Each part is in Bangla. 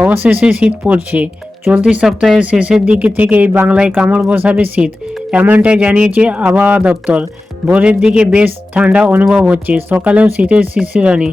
অবশেষে শীত পড়ছে। চলতি সপ্তাহের শেষের দিকে থেকেই বাংলায় কামড় বসাবে শীত, এমনটাই জানিয়েছে আবহাওয়া দপ্তর। ভোরের দিকে বেশ ঠান্ডা অনুভব হচ্ছে, সকালেও শীতের শিশিরানি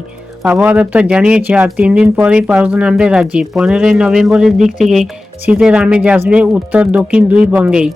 আবহাওয়া দপ্তর জানিয়েছে, আর তিন দিন পরেই পারদ নামবে রাজ্যে। পনেরোই নভেম্বরের দিক থেকে শীতের আমেজ আসবে উত্তর, দক্ষিণ দুই বঙ্গেই।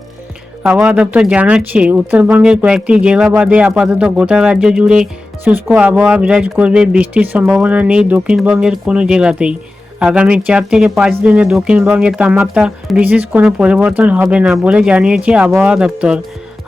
আবহাওয়া দপ্তর জানাচ্ছে, উত্তরবঙ্গের কয়েকটি জেলা বাদে আপাতত গোটা রাজ্য জুড়ে শুষ্ক আবহাওয়া বিরাজ করবে। বৃষ্টির সম্ভাবনা নেই দক্ষিণবঙ্গের কোনো জেলাতেই। আগামী চার থেকে পাঁচ দিনে দক্ষিণবঙ্গের তাপমাত্রা বিশেষ কোনো পরিবর্তন হবে না বলে জানিয়েছে আবহাওয়া দপ্তর।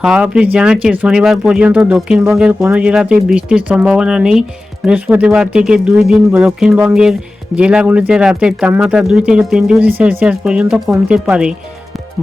হাওয়া অফিস জানাচ্ছে, শনিবার পর্যন্ত দক্ষিণবঙ্গের কোনো জেলাতেই বৃষ্টির সম্ভাবনা নেই। বৃহস্পতিবার থেকে দুই দিন দক্ষিণবঙ্গের জেলাগুলিতে রাতের তাপমাত্রা দুই থেকে তিন ডিগ্রি সেলসিয়াস পর্যন্ত কমতে পারে।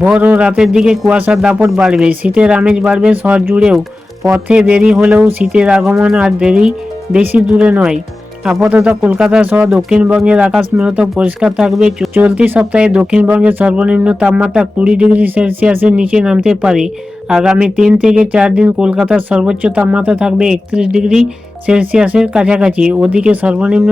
ভোর ও রাতের দিকে কুয়াশার দাপট বাড়বে, শীতের আমেজ বাড়বে শহর জুড়েও। পথে দেরি হলেও শীতের আগমন আর দেরি বেশি দূরে নয়। আপাতত কলকাতা সহ দক্ষিণবঙ্গের আকাশ মূলত পরিষ্কার থাকবে। চলতি সপ্তাহে দক্ষিণবঙ্গের সর্বনিম্ন তাপমাত্রা কুড়ি ডিগ্রি সেলসিয়াসের নিচে নামতে পারে। আগামী তিন থেকে চার দিন কলকাতার সর্বোচ্চ তাপমাত্রা থাকবে একত্রিশ ডিগ্রি সেলসিয়াসের কাছাকাছি। ওদিকে সর্বনিম্ন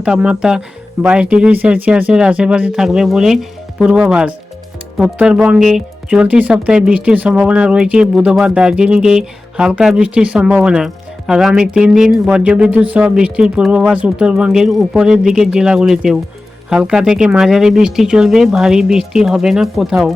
তাপমাত্রা বাইশ ডিগ্রি সেলসিয়াসের আশেপাশে থাকবে বলে পূর্বাভাস। উত্তরবঙ্গে চলতি সপ্তাহে বৃষ্টির সম্ভাবনা রয়েছে। বুধবার দার্জিলিংয়ে হালকা বৃষ্টির সম্ভাবনা। আগামী তিন দিন বজ্রবিদ্যুৎ সহ বৃষ্টির পূর্বাভাস উত্তরবঙ্গের উপরের দিকের জেলাগুলিতেও। হালকা থেকে মাঝারি বৃষ্টি চলবে, ভারী বৃষ্টি হবে না কোথাও।